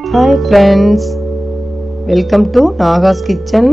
Hi friends welcome to Nagas kitchen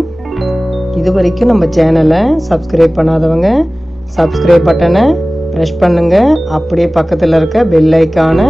இது வரைக்கும் நம்ம சேனலை சப்ஸ்கிரைப் பண்ணாதவங்க சப்ஸ்கிரைப் பட்டனை ப்ரெஷ் பண்ணுங்கள் அப்படியே பக்கத்தில் இருக்க பெல் ஐக்கானை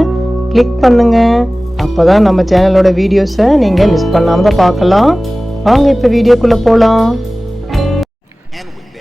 கிளிக் பண்ணுங்கள் அப்போ தான் நம்ம சேனலோட வீடியோஸை நீங்கள் மிஸ் பண்ணாமல் தான் பார்க்கலாம். வாங்க இப்போ வீடியோக்குள்ளே போகலாம்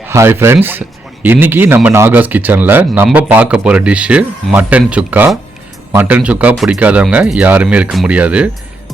ஹாய் ஃப்ரெண்ட்ஸ் இன்னைக்கு நம்ம நாகாஸ் கிச்சனில் நம்ம பார்க்க போகிற dish mutton chukka mutton chukka பிடிக்காதவங்க யாருமே இருக்க முடியாது.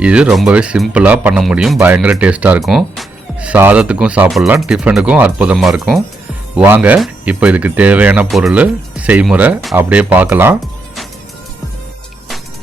இது ரொம்பவே சிம்பிளாக பண்ண முடியும். பயங்கர டேஸ்ட்டாக இருக்கும். சாதத்துக்கும் சாப்பிட்லாம். டிஃபனுக்கும் அற்புதமாக இருக்கும். வாங்க இப்போ இதுக்கு தேவையான பொருள் செய்முறை அப்படியே பார்க்கலாம்.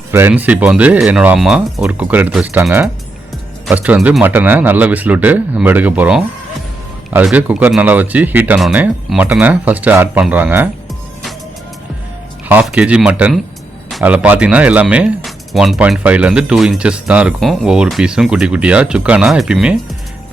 ஃப்ரெண்ட்ஸ் இப்போ வந்து என்னோடய அம்மா ஒரு குக்கர் எடுத்து வச்சிட்டாங்க. ஃபஸ்ட்டு வந்து மட்டனை நல்லா விசில் விட்டு நம்ம எடுக்க போகிறோம் அதுக்கு குக்கர் நல்லா வச்சு ஹீட் ஆனோடனே மட்டனை ஃபஸ்ட்டு ஆட் பண்ணுறாங்க ஹாஃப் கேஜி மட்டன் அதில் பார்த்தீங்கன்னா எல்லாமே ஒன் பாயிண்ட் ஃபைவ்லேருந்து டூ இன்ச்சஸ் தான் இருக்கும். ஒவ்வொரு பீஸும் குட்டி குட்டியாக சுக்கானா எப்பயுமே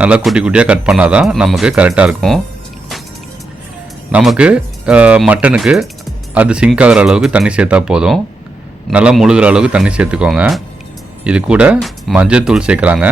நல்லா குட்டி குட்டியாக கட் பண்ணால் தான் நமக்கு கரெக்டாக இருக்கும். நமக்கு மட்டனுக்கு அது சிங்க் ஆகிற அளவுக்கு தண்ணி சேர்த்தா போதும். நல்லா முழுகிற அளவுக்கு தண்ணி சேர்த்துக்கோங்க. இது கூட மஞ்சள்தூள் சேர்க்குறாங்க.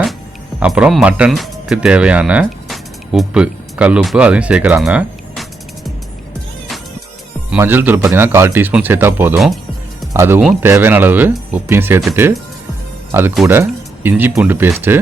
அப்புறம் மட்டனுக்கு தேவையான உப்பு கல் உப்பு அதையும் சேர்க்குறாங்க. மஞ்சள் தூள் பார்த்தீங்கன்னா கால் டீஸ்பூன் சேர்த்தா போதும். அதுவும் தேவையான அளவு உப்பையும் சேர்த்துட்டு அது கூட இஞ்சி பூண்டு பேஸ்ட்டு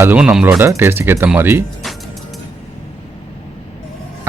அதுவும் நம்மளோட டேஸ்ட்டுக்கு ஏற்ற மாதிரி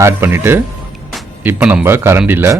ஆட் பண்ணிவிட்டு இப்போ நம்ம கரண்டியில்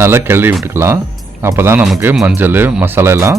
நல்லா கிளறி விட்டுக்கலாம். அப்போ தான் நமக்கு மஞ்சள் மசாலா எல்லாம்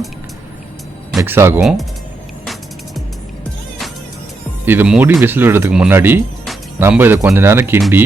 மிக்ஸ் ஆகும். இது மூடி விசில் விடுறதுக்கு முன்னாடி நம்ம இதை கொஞ்சம் நேரம் கிண்டி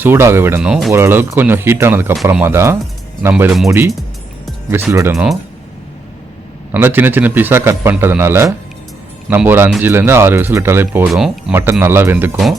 சூடாக விடணும். ஓரளவுக்கு கொஞ்சம் ஹீட் ஆனதுக்கப்புறமா தான் நம்ம இதை மூடி விசில் விடணும். நல்லா சின்ன சின்ன பீஸாக கட் பண்ணிட்டதுனால நம்ம ஒரு அஞ்சுலேருந்து ஆறு விசில் விட்டாலே போதும். மட்டன் நல்லா வெந்துக்கும்.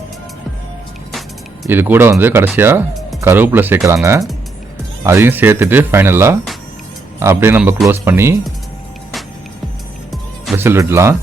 இது கூட வந்து கடைசியாக கருவேப்பிலை சேர்க்குறாங்க அதையும் சேர்த்துட்டு ஃபைனலாக அப்படியே நம்ம க்ளோஸ் பண்ணி விசில் விடலாம்.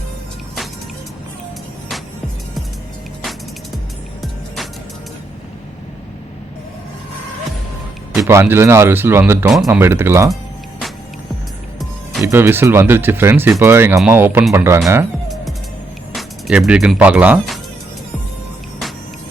இப்போ அஞ்சுலேருந்து ஆறு விசில் வந்துட்டோம். நம்ம எடுத்துக்கலாம். இப்போ விசில் வந்துருச்சு ஃப்ரெண்ட்ஸ் இப்போ எங்கள் அம்மா ஓப்பன் பண்ணுறாங்க எப்படி இருக்குன்னு பார்க்கலாம்.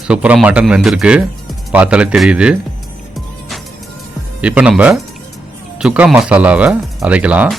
சூப்பராக மட்டன் வெந்திருக்கு. பார்த்தாலே தெரியுது. இப்போ நம்ம சுக்கா மசாலாவை அரைக்கலாம்.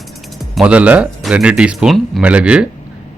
முதல்ல ரெண்டு டீஸ்பூன் மிளகு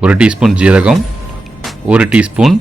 ஒரு டீஸ்பூன் ஜீரகம் ஒரு டீஸ்பூன்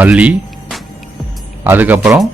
மல்லி அதுக்கப்புறம்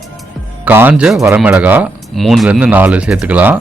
காஞ்ச வரமிளகா மூணுலேருந்து நாலு சேர்த்துக்கலாம்.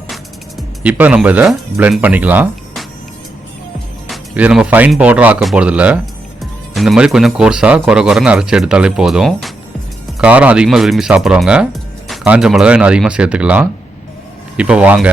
இப்போ நம்ம இதை பிளெண்ட் பண்ணிக்கலாம். இதை நம்ம ஃபைன் பவுடர் ஆக்க போகிறதில்ல இந்த மாதிரி கொஞ்சம் கோர்ஸாக குறை குறைன்னு அரைச்சி எடுத்தாலே போதும். காரம் அதிகமாக விரும்பி சாப்பிட்றவங்க காஞ்ச மிளகா இன்னும் அதிகமாக சேர்த்துக்கலாம். இப்போ வாங்க.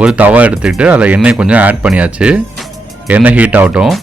ஒரு தவா எடுத்துக்கிட்டு அதில் எண்ணெய் கொஞ்சம் ஆட் பண்ணியாச்சு. எண்ணெய் ஹீட் ஆகட்டும்.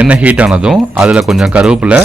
எண்ணெய் ஹீட் ஆனதும் அதில் கொஞ்சம் கருவேப்பிலை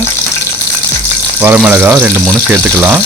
வரமிளகா ரெண்டு மூணு சேர்த்துக்கலாம்.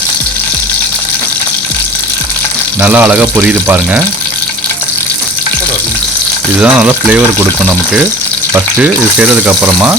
நல்லா அழகாக பொரியுது பாருங்கள் இதுதான் நல்லா ஃப்ளேவர் கொடுக்கும் நமக்கு. ஃபஸ்ட்டு இது செய்கிறதுக்கு அப்புறமா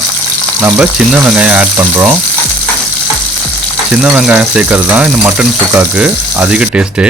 நம்ம சின்ன வெங்காயம் ஆட் பண்ணுறோம் சின்ன வெங்காயம் சேர்க்கறது தான் இந்த மட்டன் சுக்காக்கு அதிக டேஸ்ட்டே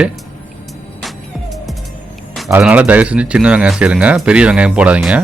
அதனால் தயவு செஞ்சு சின்ன வெங்காயம் சேருங்க. பெரிய வெங்காயம் போடாதீங்க.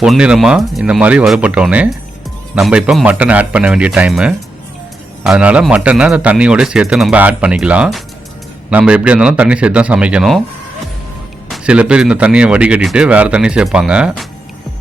பொன்னிறமாக இந்த மாதிரி வறுபட்டோடனே நம்ம இப்போ மட்டன் ஆட் பண்ண வேண்டிய டைமு அதனால் மட்டனை அந்த தண்ணியோடய சேர்த்து நம்ம ஆட் பண்ணிக்கலாம். நம்ம எப்படி இருந்தாலும் தண்ணி சேர்த்து தான் சமைக்கணும். சில பேர் இந்த தண்ணியை வடிகட்டிட்டு வேறு தண்ணி சேர்ப்பாங்க.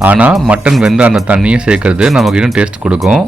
ஆனால் மட்டன் வெந்த அந்த தண்ணியை சேர்க்கறது நமக்கு இன்னும் டேஸ்ட் கொடுக்கும்.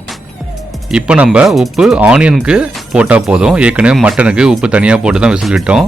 இப்போ நம்ம உப்பு ஆனியனுக்கு போட்டால் போதும். ஏற்கனவே மட்டனுக்கு உப்பு தனியாக போட்டு தான் விசில் விட்டோம்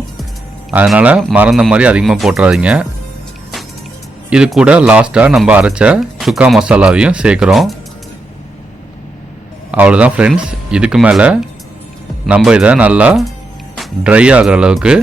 அதனால் மறந்த மாதிரி அதிகமாக போட்டுறாதீங்க. இது கூட லாஸ்ட்டாக நம்ம அரைச்ச சுக்கா மசாலாவையும் சேர்க்குறோம். அவ்வளோதான் ஃப்ரெண்ட்ஸ் இதுக்கு மேலே நம்ம இதை நல்லா ட்ரை ஆகிற அளவுக்கு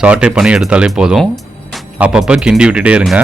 சாட்டே பண்ணி எடுத்தாலே போதும். அப்பப்போ கிண்டி விட்டுட்டே இருங்க.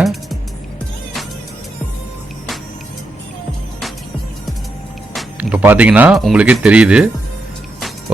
இப்போ பார்த்தீங்கன்னா உங்களுக்கே தெரியுது.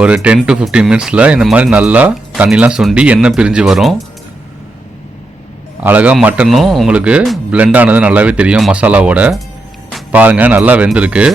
ஒரு டென் டு 15 மினிட்ஸில் இந்த மாதிரி நல்லா தண்ணிலாம் சுண்டி எண்ணெய் பிரிஞ்சு வரும். அழகாக மட்டனும் உங்களுக்கு பிளெண்ட் ஆனது நல்லாவே தெரியும் மசாலாவோட. பாருங்கள் நல்லா வெந்திருக்கு.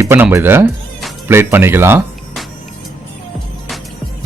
இப்போ நம்ம இதை பிளேட் பண்ணிக்கலாம்.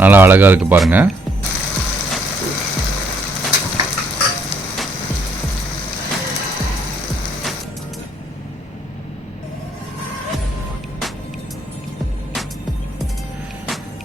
நல்லா அழகாக இருக்குது பாருங்கள்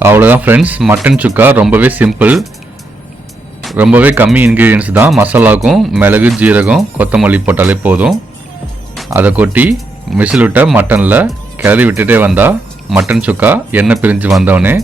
அவ்வளோதான் ஃப்ரெண்ட்ஸ் மட்டன் சுக்கா ரொம்பவே சிம்பிள் ரொம்பவே கம்மி இன்க்ரீடியன்ஸ் தான். மசாலாக்கும் மிளகு ஜீரகம் கொத்தமல்லி போட்டாலே போதும். அதை கொட்டி விசில் விட்ட மட்டனில் கிளறி விட்டுட்டே வந்தால் மட்டன் சுக்கா எண்ணெய் பிரிஞ்சு வந்தவொடனே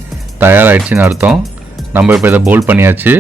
தயாராகிடுச்சின்னு அர்த்தம். நம்ம இப்போ இதை போல் பண்ணியாச்சு.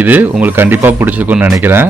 இது உங்களுக்கு கண்டிப்பாக பிடிச்சிருக்குன்னு நினைக்கிறேன்.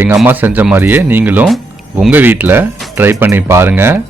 எங்கள் அம்மா செஞ்ச மாதிரியே நீங்களும் உங்கள் வீட்டில் ட்ரை பண்ணி பாருங்கள்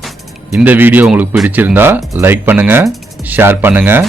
இந்த வீடியோ உங்களுக்கு பிடிச்சிருந்தா லைக் பண்ணுங்கள் ஷேர் பண்ணுங்கள்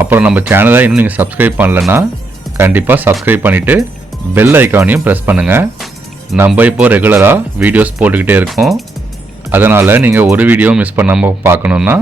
அப்புறம் நம்ம சேனலை இன்னும் நீங்கள் சப்ஸ்கிரைப் பண்ணலன்னா கண்டிப்பாக சப்ஸ்கிரைப் பண்ணிவிட்டு பெல் ஐக்கானையும் ப்ரெஸ் பண்ணுங்கள் நம்ம இப்போ ரெகுலராக வீடியோஸ் போட்டுக்கிட்டே இருக்கோம். அதனால் நீங்கள் ஒரு வீடியோ மிஸ் பண்ணாமல் பார்க்கணுன்னா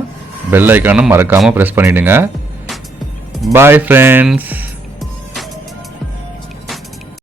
பெல் ஐக்கானை மறக்காமல் ப்ரெஸ் பண்ணிவிடுங்க பாய் ஃப்ரெண்ட்ஸ்